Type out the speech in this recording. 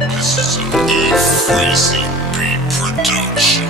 This is a freezing beat production.